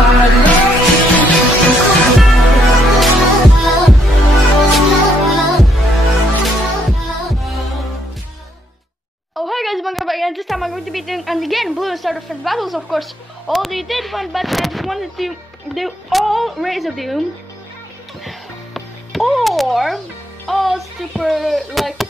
Oh, this time I'm going to be doing and again Bloons Tower Defense battles. Of course, All already did one, but I just wanted to do all Rays of Doom or all super like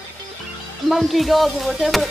Monkey Gods or whatever.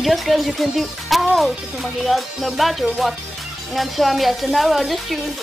Just because you can do all Super Monkey Gods no matter what. And so um, yeah, so now I'll just choose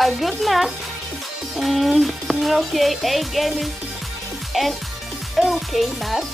a good map. Mm, okay, a game is an okay map.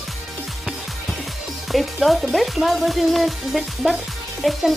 It's not the best map, but it's, but, but it's an.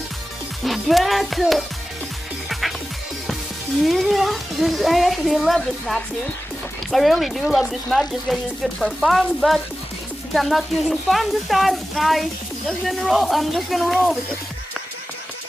Yeah, this, I actually love this map, dude. I really do love this map just because it's good for farm, but since I'm not using farm this time, I just gonna roll. I'm just gonna roll with it.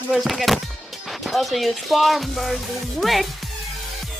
Of I can also use farm versus with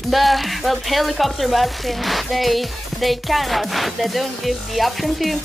the well helicopter, but since they they cannot, they don't give the option to.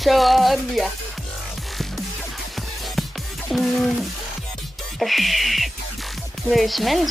So um, yeah. Mm, placement,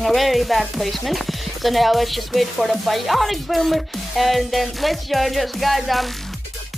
a very bad placement. So now let's just wait for the bionic boomer, and then let's just guys um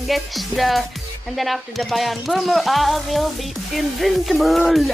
get the, and then after the bionic boomer, I will be invincible.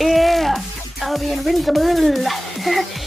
Yeah, I'll be invincible.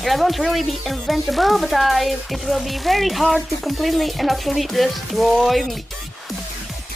I won't really be invincible, but I it will be very hard to completely and utterly destroy me.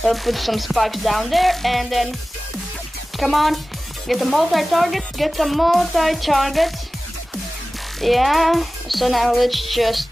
I'll put some spikes down there, and then come on, get the multi-target, get the multi-target. Yeah. So now let's just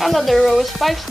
another row of spikes,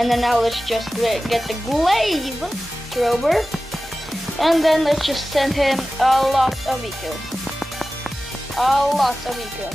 and then now let's just get the glaive thrower, and then let's just send him a lot of eco. A lot of eco.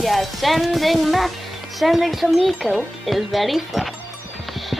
Yeah, sending ma sending some eco is very fun.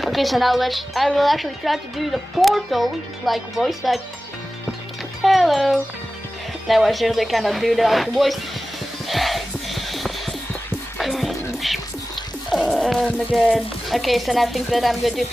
Okay, so now let's. I will actually try to do the portal like voice, like hello. Now I seriously cannot do that voice. Um, again. Okay, so now I think that I'm going to.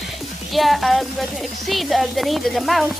Yeah, I'm going to exceed uh, the needed amount.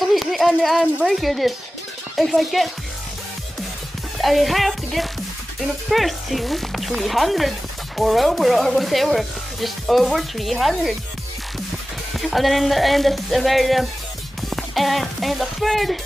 Obviously, and I'm making this. If I get, I have to get in the first two 300 or over or whatever just over 300 and then in the in the very uh, and in the third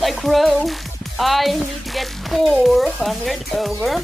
like row I need to get 400 over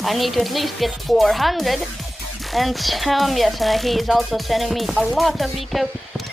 I need to at least get 400 and um yes and he is also sending me a lot of eco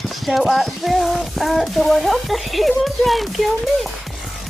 so uh well uh so I hope that he won't try and kill me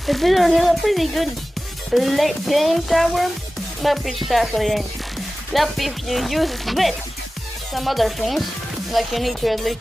it's been a pretty good late game tower but it's actually ain't Yep, if you use it with some other things, like you need to at least,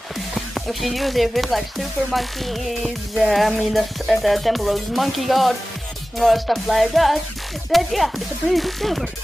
if you use it with like super monkeys, uh, I mean the, uh, the temple of monkey god, or stuff like that, then yeah, it's a pretty good server.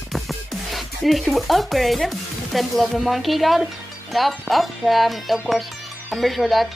Just to upgrade the temple of the monkey god, up, up, um, of course, I'm pretty sure that,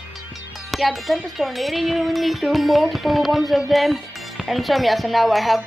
yeah, the Tempest Tornado, you need to multiple ones of them, and so, yeah, so now I have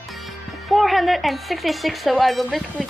466, so I will basically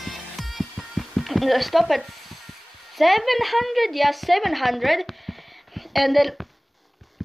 stop at 700 yeah 700 and then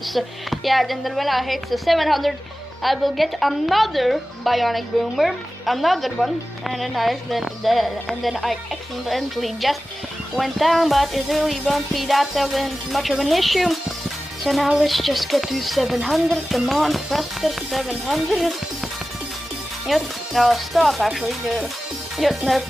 so yeah then when I hit the 700 I will get another bionic boomer another one and then I then and then I accidentally just went down but it really won't be that much of an issue so now let's just get to 700 come on faster 700 yep now stop actually Yep, no.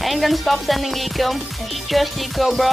I ain't gonna stop sending eco. It's just eco, bro.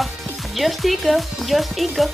Just eco. Just eco.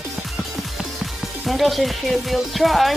And also if you will try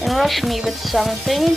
and rush me with something,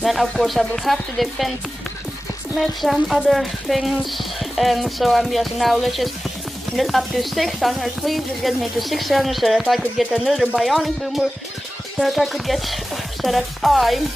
then of course I will have to defend with some other things. And so I'm just now let's just get up to 600. Please just get me to 600 so that I could get another bionic boomer. So that I could get so that I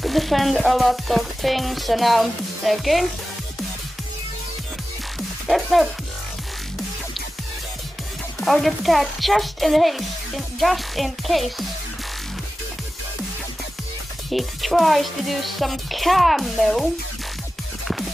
could defend a lot of things and now okay yep no I'll get that just in case in, just in case he tries to do some camo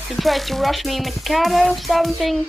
he tries to rush me with camo something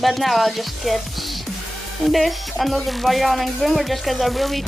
but now I'll just get this another bionic boomer just because I really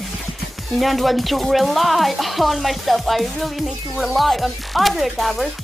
don't want to rely on myself. I really need to rely on other towers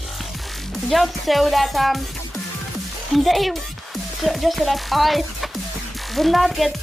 just so that um they just so that I would not get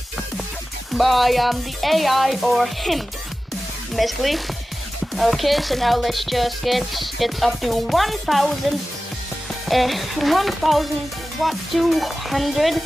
by um the AI or him basically. Okay, so now let's just get it up to 1,000 uh, 1,200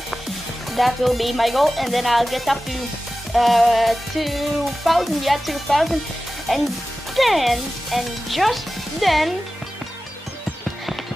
that will be my goal and then I'll get up to uh, 2,000 yeah 2,000 and then and just then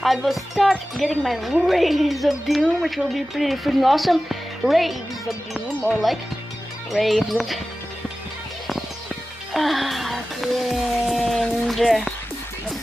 I will start getting my Rays of Doom which will be pretty freaking awesome Rays of Doom or like Raves of Ah, cringe.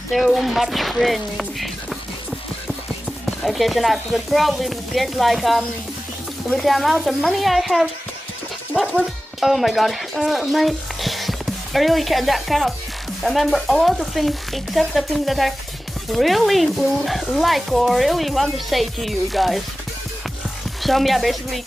So much cringe. Okay, so now I could probably get like um with the amount of money I have. What was? Oh my god. Uh, my. I really can't that kind of remember a lot of things except the things that I really will like or really want to say to you guys. So yeah, basically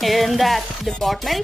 in that department.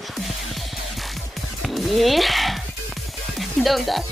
Yeah. Don't that.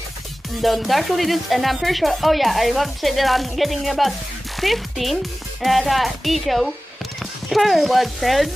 Don't actually this and I'm pretty sure oh yeah, I want to say that I'm getting about 15 at uh, eco per one cent.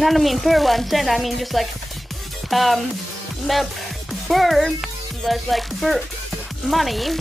Not I mean per one cent, I mean just like um per that's like per money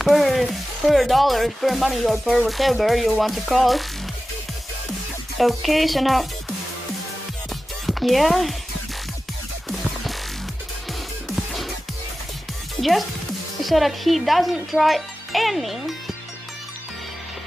per per dollars per money or per whatever you want to call it. Okay, so now yeah. Just so that he doesn't try any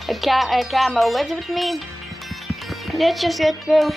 a, ca a camo lives with me. Let's just get both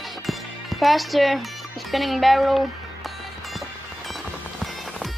faster spinning barrel.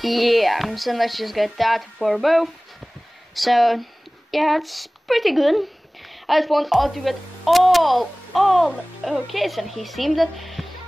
Yeah, so let's just get that for both. So yeah, it's pretty good. I just want all to get all, all okay. So he seems that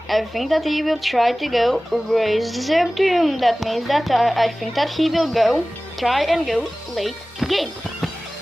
I think that he will try to go raise the Doom. That means that I, I think that he will go try and go late game,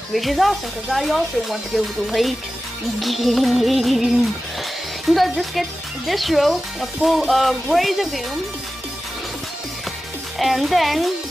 which is awesome because I also want to go late game. But just get this row full uh, of Rays of Doom, and then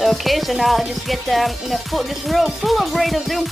Okay, so now I just get um, full, this row full of Raid of Doom.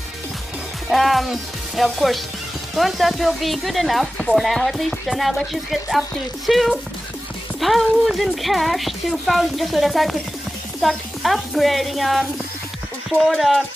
Um, of course, once that will be good enough for now, at least. So now let's just get up to 2,000 cash, 2,000, just so that I could start upgrading um, for the,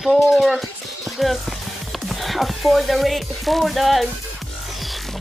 for the, uh, for the, for the,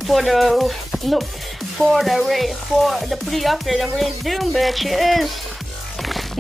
for the, no, for the, for the pre-upgrade of Raid Doom, bitches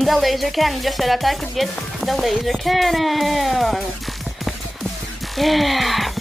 the laser cannon just so that I could get the laser cannon. Yeah.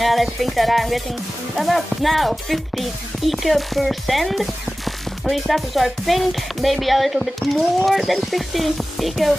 And I think that I'm getting about now 50 eco percent. At least that's what I think. Maybe a little bit more than 50 eco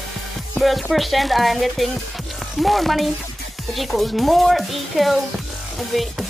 percent. I'm getting more money, which equals more eco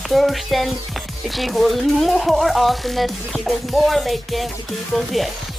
percent, which equals more awesomeness, which equals more late game, which equals yes.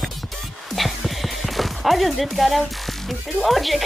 I just did kind of stupid logic.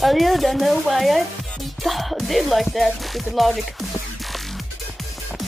I really don't know why I did like that stupid logic.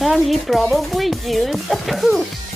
And he probably used a boost.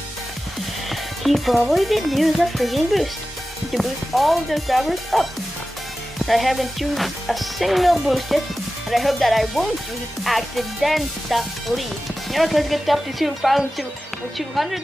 He probably did use a freaking boost to boost all those towers up. I haven't used a single boost yet, and I hope that I won't use it accidentally. You know, let's get up to 2,200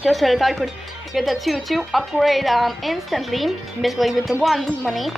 just so that I could get the 2-2 upgrade um, instantly, basically with the one money.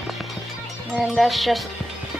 And that's just,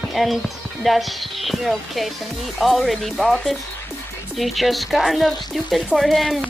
and that's showcase, and he already bought it. It's just kind of stupid for him.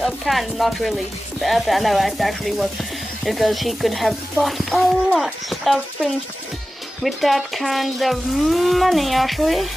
Uh, kind of, not really. But I know it actually was, because he could have bought a lot of things with that kind of money, actually.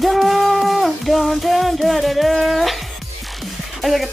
Dun, dun, dun, dun, dun, dun. I like,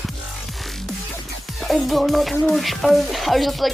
I do not lose. I, I was just like,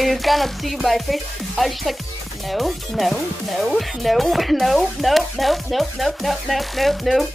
you cannot see my face. I was just like, no, no, no, no, no, no, no, no, no, no, no, no, no.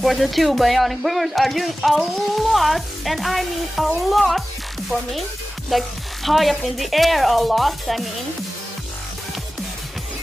course, the two bionic boomers are doing a lot, and I mean a lot for me. Like high up in the air, a lot. I mean.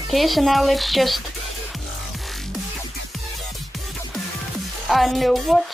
Okay, so now let's just. I know what.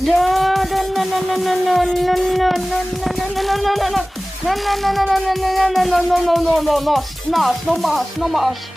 No, no, no, no, no, no, no, no, no, no, no, no, no, no, no, no, no. No, no, no, no, no, no, no, no, no, no, no, no, no, no, no, no moss, no moss.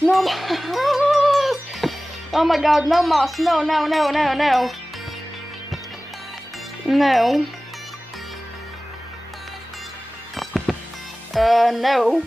No moss. Oh my god, no moss. No, no, no, no, no. No. Uh, no.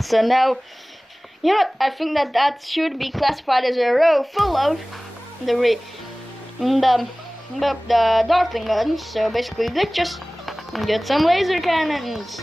So now, you know? I think that that should be classified as a row full of the re the, the, the dartling guns. So basically, let's just get some laser cannons.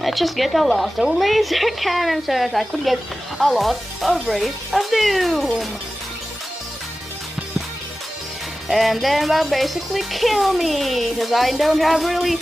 Let's just get a lot of laser cannons so that I could get a lot of Rays of Doom. And then they'll basically kill me because I don't have really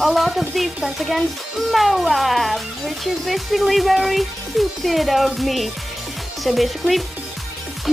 a lot of defense against Moab, which is basically very stupid of me. So basically,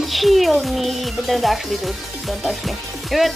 kill me, but don't actually do it. Don't actually do it.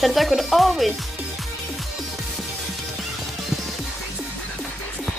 Since I could always.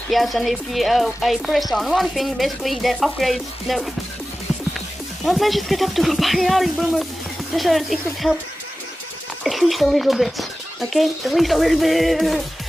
Yes, and if you uh, I press on one thing, basically that upgrades. No. Let's just get up to a Bionic Boomer, just so it could help at least a little bit. Okay, at least a little bit.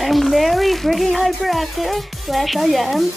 I'm very freaking hyperactive. Slash, I am.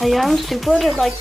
I am stupid. Like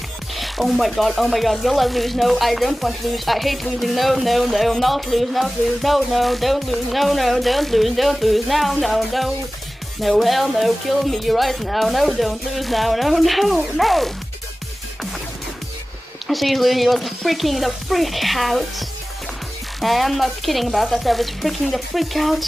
Oh my god, oh my god, will I lose? No, I don't want to lose. I hate losing. No, no, no, not lose, not lose. No, no, don't lose. No, no, don't lose, don't lose. Now, no, no. No, hell no, kill me right now. No, don't lose now. No, no, no. So usually he was freaking the freak out. I am not kidding about that. I was freaking the freak out.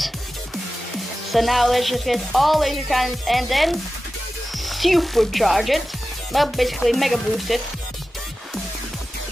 So now let's just get all laser cannons and then supercharge it. Well, basically mega boost it.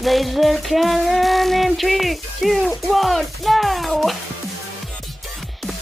Laser cannon in three, two, one, now!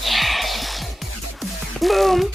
Yes! Boom!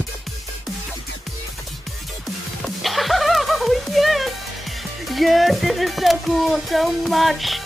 oh, yes! Yes, this is so cool, so much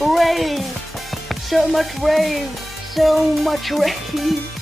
rave, so much rave, so much rave.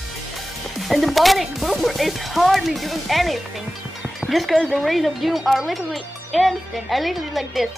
And the Bionic Boomer is hardly doing anything. Just because the rays of doom are literally instant. I literally like this.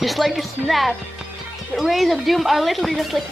just like a snap. The rays of doom are literally just like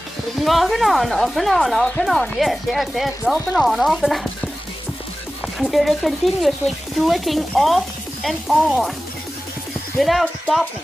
off and on, off and on, off and on. Yes, yes, yes, off and on, off and on. They're just continuously clicking off and on without stopping,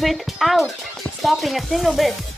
without stopping a single bit.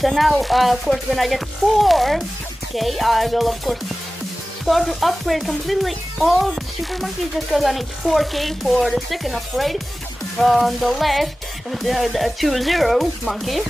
So now, uh, of course, when I get four, okay, I will of course start to upgrade completely all the super monkeys just because I need 4k for the second upgrade on the left the, the 2 0 monkey.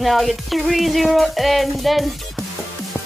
Now I get 3 0 and then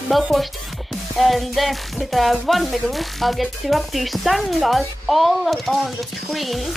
Belfast and then with a 1 mega boost I'll get to up to sun gods all on the screen.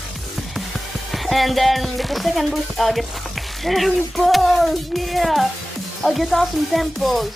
And then with the second boost I'll get temples, yeah! I'll get awesome temples.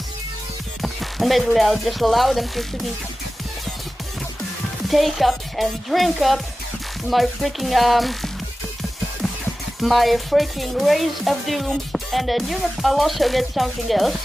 And basically I'll just allow them to take up and drink up my freaking um my freaking Rays of Doom, and then you I'll also get something else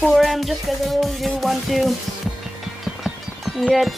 for him, just because I really do want to get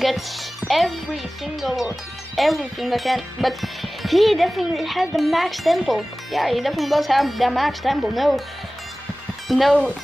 get every single everything I can. But he definitely has the max temple. Yeah, he definitely does have the max temple. No, no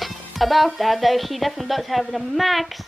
about that. That he definitely does have the max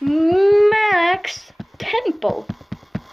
max temple.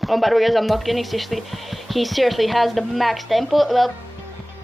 Oh, by the way, guys, I'm not kidding. Seriously, he seriously has the max temple. Well,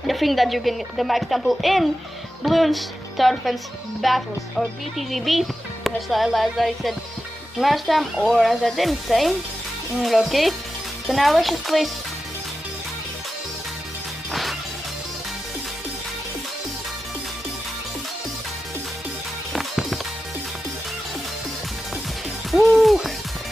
the thing that you can the max temple in Bloons Tower Defense Battles or BTDB, as, I, as I said last time, or as I didn't say. Mm, okay, so now let's just place.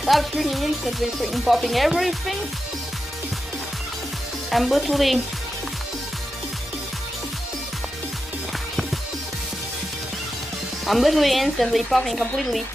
That's freaking instantly freaking popping everything. I'm literally I'm literally instantly popping completely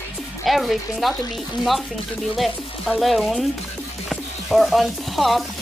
everything, not to be nothing to be left alone or unpopped.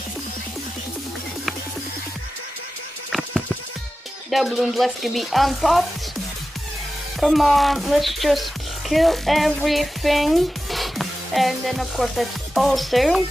The balloons left to be unpopped. Come on, let's just kill everything. And then of course let's also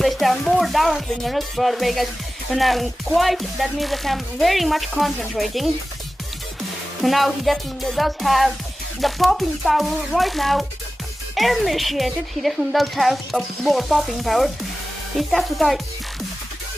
place down more dartling units. By the way guys, when I'm quiet, that means that I'm very much concentrating. Now he definitely does have the popping power right now initiated. He definitely does have a more popping power. He's that's I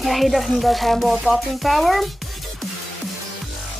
yeah he definitely does have more popping power.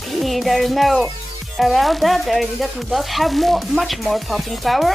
He there's no about that there he definitely does have more much more popping power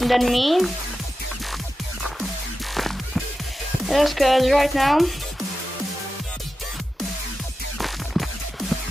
than me. Yes, cause right now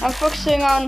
I'm focusing on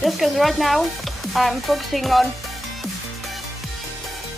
this because right now I'm focusing on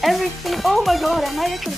everything. Oh my god, am I actually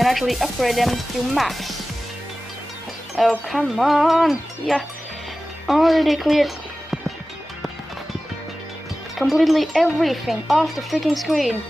can actually upgrade them to max. Oh come on, yeah, oh, already cleared completely everything off the freaking screen.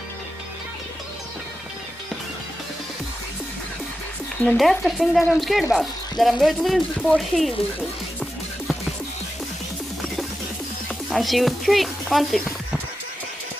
And that's the thing that I'm scared about. That I'm going to lose before he loses. One, two, three, one, two.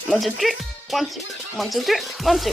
One, two, three, one, two. One, two, three, one, two.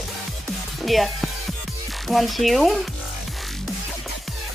Yeah. One, two.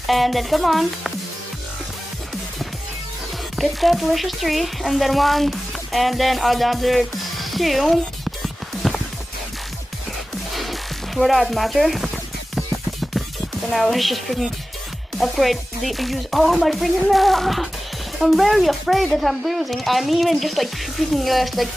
And then come on. Get that delicious three. And then one. And then another two. For that matter. So now let's just freaking upgrade the use. Oh my freaking! Ah, I'm very afraid that I'm losing. I'm even just like freaking uh, like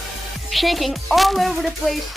shaking all over the place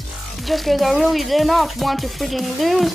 just because I really do not want to freaking lose.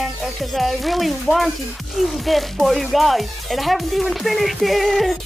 And because uh, I really want to do this for you guys. And I haven't even finished it.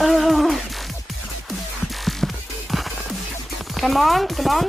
Uh, come on, come on.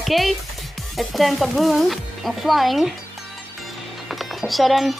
Okay, let's send a and flying. Sudden.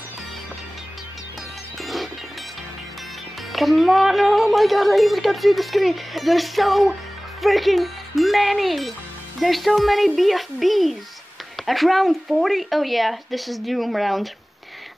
Come on, oh my god, I even to see the screen. There's so freaking many. There's so many BFBs. At round 40, oh yeah, this is Doom round.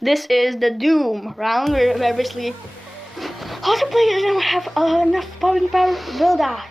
This is the Doom round where obviously all the players don't have uh, enough popping power will die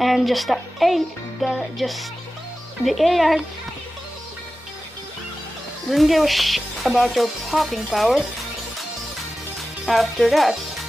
and just the A, the just the AI doesn't give a sh about your popping power. After that.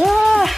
Ah,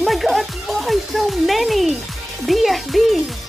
my god, why so many BFBs?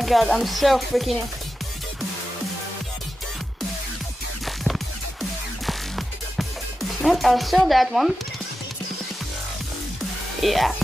My god, I'm so freaking... I'll sell that one. Yeah.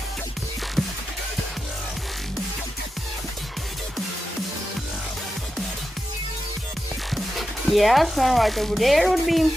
Yes, one right over there would be...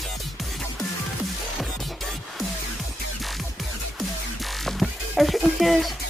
I think this.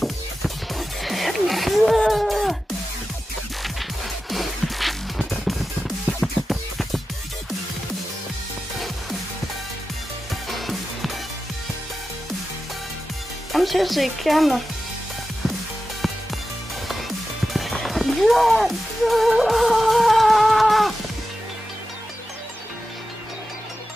I'm seriously camera.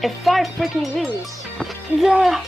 If five freaking lose. Yeah.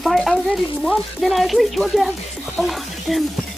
if I already once, then I at least want to have a lot of them.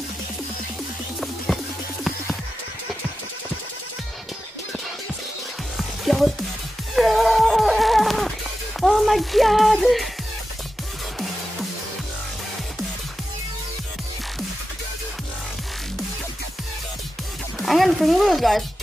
I'm gonna freaking lose, guys.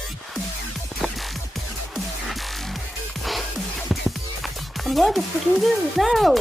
I'm going to freaking lose now.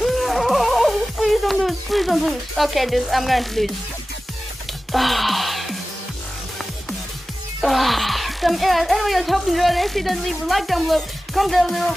No! Please don't lose. Please don't lose. Okay, dude, I'm going to lose. Ah. Ah. so, yeah, anyway, I hope you enjoyed it. If you did, leave a like down below. Comment down below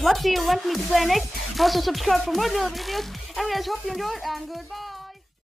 what do you want me to play next. Also, subscribe for more videos. Anyways, hope you enjoyed, and goodbye.